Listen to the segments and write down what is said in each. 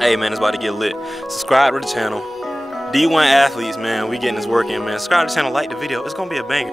Hey man, it's about to get lit. Subscribe to the channel. D1 athletes, man, we getting this work in, man. Subscribe to the channel, like the video. It's gonna be a banger.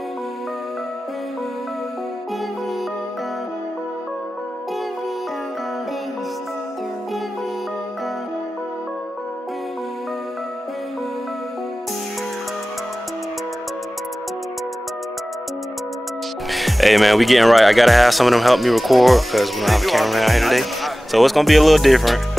Hey man, we getting right. I gotta have some of them help me record because we don't have a cameraman out here today. So it's gonna be a little different.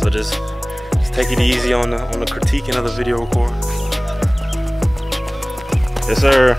So just, just take it easy on the on the critiquing of the video record. Yes sir.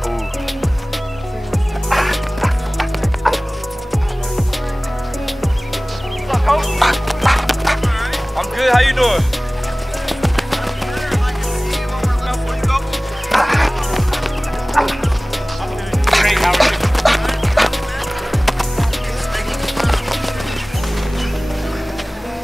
I'm good. How you doing?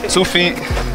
Two feet.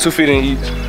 Two feet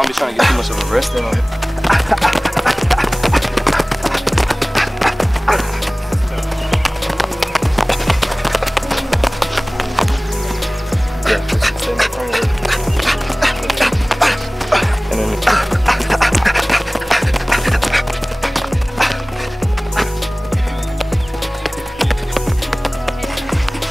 I'm just trying to get too much of a rest in on it.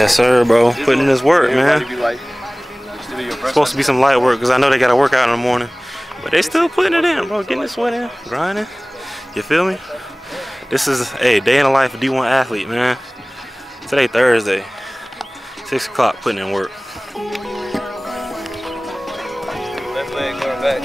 Yes sir, bro. Putting in this work, man. be like, just do your breast supposed to be some light work because I know they got to work out in the morning. But they still putting it in, bro. Getting this sweat in, grinding. You feel me? This is a day in the life of D1 athlete, man. Today Thursday, six o'clock, putting in work. Left leg going back.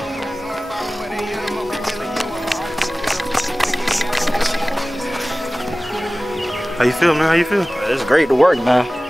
How you feel, man? How you feel? It's great to work, man.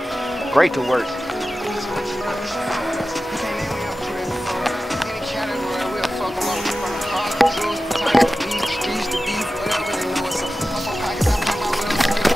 Great to work.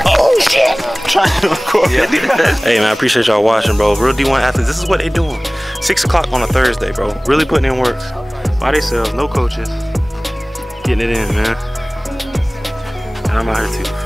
Oh shit! Trying to record Yeah. Hey man, I appreciate y'all watching, bro. Real D1 athletes, this is what they doing. Six o'clock on a Thursday, bro. Really putting in work by themselves, no coaches. Getting it in, man. And I'm out here too.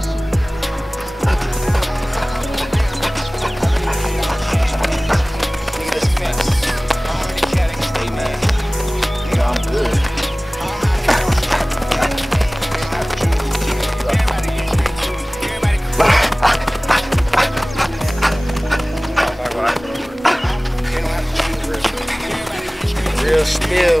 Real still.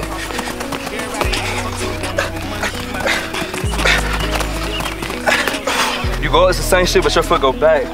You go, it's the same shit, but your foot go back.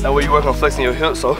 That way you work on flexing your hips, so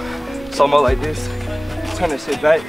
it's almost like this. Turn that shit back.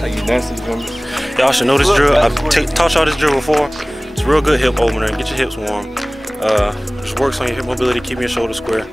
Like you dancing, you Y'all should know this drill. I've taught y'all this drill before. It's a real good hip opener. Get your hips warm. Uh, just works on your hip mobility, keeping your shoulders square.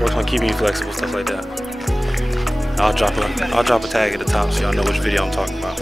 Works on keeping you flexible, stuff like that. I'll drop a I'll drop a tag at the top so y'all know which video I'm talking about.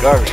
Garbage.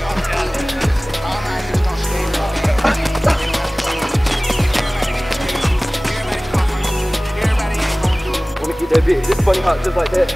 Wanna keep that bit. This funny hot just like that.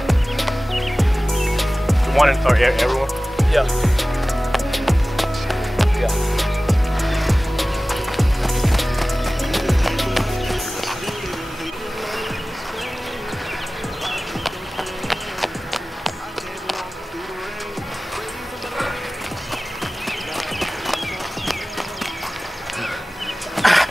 One in, or everyone? Yeah. Yeah.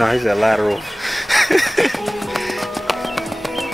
Nah, he's that lateral.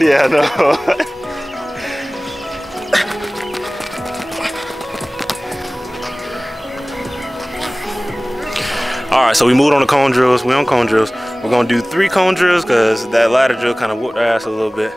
yeah, no. All right, so we moved on to cone drills. We on cone drills. We're We're gonna do three cone drills because that ladder drill kind of whooped our ass a little bit.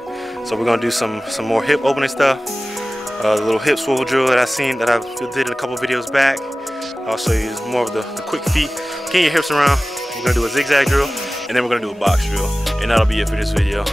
So we're gonna do some some more hip opening stuff. Uh, the little hip swivel drill that I seen that I did in a couple videos back. I'll show you more of the, the quick feet. Get your hips around. We're gonna do a zigzag drill and then we're gonna do a box drill. And that'll be it for this video.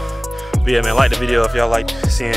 But yeah, man, like the video if y'all like seeing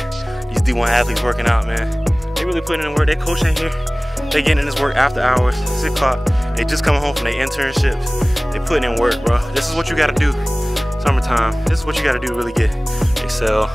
these D1 athletes working out, man. They really putting in work. They coaching here. They getting in this work after hours, six o'clock. They just coming home from their internships. They putting in work, bro. This is what you gotta do. Summertime. This is what you gotta do to really get excel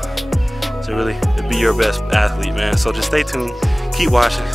to really be your best athlete, man. So just stay tuned, keep watching,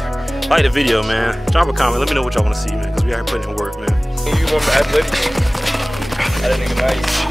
like the video, man. Drop a comment, let me know what y'all wanna see, man, because we here putting in work, man. You want nice.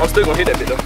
I'm still gonna hit that bit though.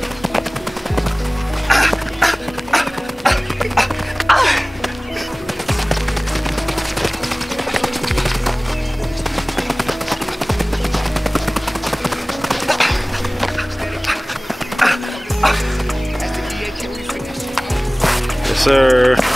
Sir.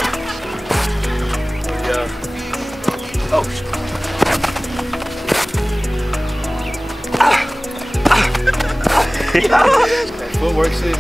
Footwork shit.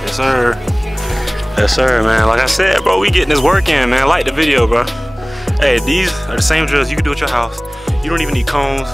Yes, sir. Yes, sir, man. Like I said, bro, we getting this work in, man. Like the video, bro. Hey, these are the same drills you can do at your house. You don't even need cones.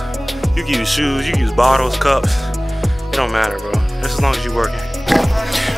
You can use shoes, you can use bottles, cups. It don't matter, bro. Just as long as you're working.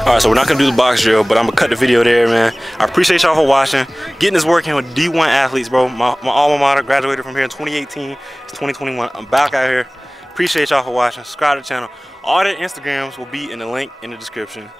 All right, so we're not gonna do the box drill, but I'm gonna cut the video there, man. I appreciate y'all for watching. Getting this working with D1 athletes, bro. My, my alma mater graduated from here in 2018. It's 2021. I'm back out here. Appreciate y'all for watching. Subscribe to the channel. All their Instagrams will be in the link in the description.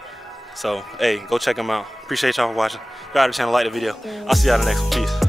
So, hey, go check them out. Appreciate y'all for watching. Subscribe to the channel, like the video. I'll see y'all in the next one. Peace.